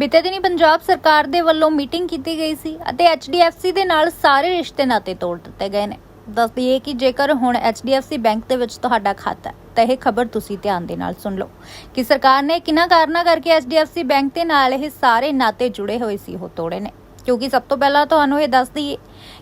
ਬੀਤੇ ਦਿਨੀ ਪੰਜਾਬ ਸਰਕਾਰ ਦੇ ਵੱਲੋਂ ਮੀਟਿੰਗ ਕੀਤੀ ਗਈ ਸੀ ਅਤੇ HDFC ਦੇ ਨਾਲ ਸਾਰੇ ਰਿਸ਼ਤੇ ਨਾਤੇ ਤੋੜ ਦਿੱਤੇ ਗਏ ਨੇ। ਦੱਸ ਦਈਏ ਕਿ ਜੇਕਰ ਹੁਣ HDFC ਬੈਂਕ ਦੇ ਵਿੱਚ ਤੁਹਾਡਾ ਖਾਤਾ ਹੈ, ਤਾਂ ਇਹ ਖਬਰ ਤੁਸੀਂ ਧਿਆਨ ਦੇ ਨਾਲ ਸੁਣ ਲਓ ਕਿ ਸਰਕਾਰ ਨੇ ਕਿੰਨਾ ਕਾਰਨਾ ਕਰਕੇ HDFC ਬੈਂਕ ਦੇ ਨਾਲ ਇਹ ਸਾਰੇ ਨਾਤੇ ਜੁੜੇ ਹੋਏ ਸੀ, ਉਹ ਤੋੜੇ ਨੇ। ਕਿਉਂਕਿ ਸਭ ਤੋਂ ਪਹਿਲਾਂ ਤੁਹਾਨੂੰ ਇਹ ਦੱਸ ਦਈਏ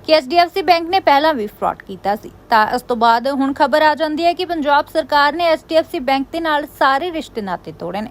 ਕਿ HDFC ਬੈਂਕ ਨੇ ਪਹਿਲਾਂ ਵੀ ਫਰਾਡ ਕੀਤਾ ਸੀ। ਤਾਂ ਇਸ ਤੋਂ ਬਾਅਦ ਹੁਣ ਖਬਰ ਆ ਜਾਂਦੀ ਹੈ ਕਿ ਪੰਜਾਬ ਸਰਕਾਰ ਨੇ HDFC ਬੈਂਕ ਦੇ ਨਾਲ ਸਾਰੇ ਰਿਸ਼ਤੇ ਨਾਤੇ ਤੋੜੇ ਨੇ।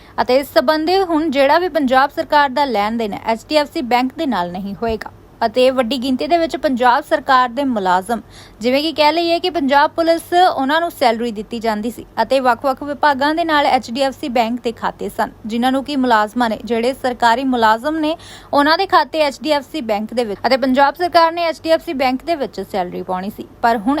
ਅਤੇ ਇਸ ਸੰਬੰਧੀ ਹੁਣ ਜਿਹੜਾ ਵੀ ਪੰਜਾਬ ਸਰਕਾਰ ਦਾ ਲੈਣ ਦੇਣ ਹੈ HDFC ਬੈਂਕ ਦੇ ਨਾਲ ਨਹੀਂ ਹੋਏਗਾ। ਅਤੇ ਵੱਡੀ ਗਿਣਤੀ ਦੇ ਵਿੱਚ ਪੰਜਾਬ ਸਰਕਾਰ ਦੇ ਮੁਲਾਜ਼ਮ, ਜਿਵੇਂ ਕਿ ਕਹਿ ਲਈਏ ਕਿ ਪੰਜਾਬ ਪੁਲਿਸ ਉਹਨਾਂ ਨੂੰ ਸੈਲਰੀ ਦਿੱਤੀ ਜਾਂਦੀ ਸੀ ਅਤੇ ਵੱਖ-ਵੱਖ ਵਿਭਾਗਾਂ ਦੇ ਨਾਲ HDFC ਬੈਂਕ ਦੇ ਖਾਤੇ ਸਨ, ਜਿਨ੍ਹਾਂ ਨੂੰ ਕਿ ਮੁਲਾਜ਼ਮਾਂ ਨੇ, ਜਿਹੜੇ ਸਰਕਾਰੀ ਮੁਲਾਜ਼ਮ ਨੇ, ਉਹਨਾਂ ਦੇ ਖਾਤੇ HDFC ਬੈਂਕ ਦੇ ਵਿੱਚ। ਅਤੇ ਪੰਜਾਬ ਸਰਕਾਰ ਨੇ HDFC ਬੈਂਕ ਦੇ ਵਿੱਚ ਸੈਲਰੀ ਪਾਉਣੀ ਸੀ, ਪਰ ਹੁਣ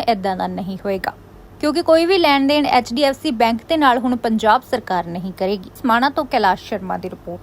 ਇਦਾਂ ਦਾ ਨਹੀਂ ਹੋਏਗਾ। ਕਿਉਂਕਿ ਕੋਈ ਵੀ ਲੈਣ ਦੇਣ HDFC ਬੈਂਕ ਦੇ ਨਾਲ ਹੁਣ ਪੰਜਾਬ ਸਰਕਾਰ ਨਹੀਂ ਕਰੇਗੀ। ਸਮਾਣਾ ਤੋਂ ਕੈਲਾਸ਼ ਸ਼ਰਮਾ ਦੀ ਰਿਪੋਰਟ।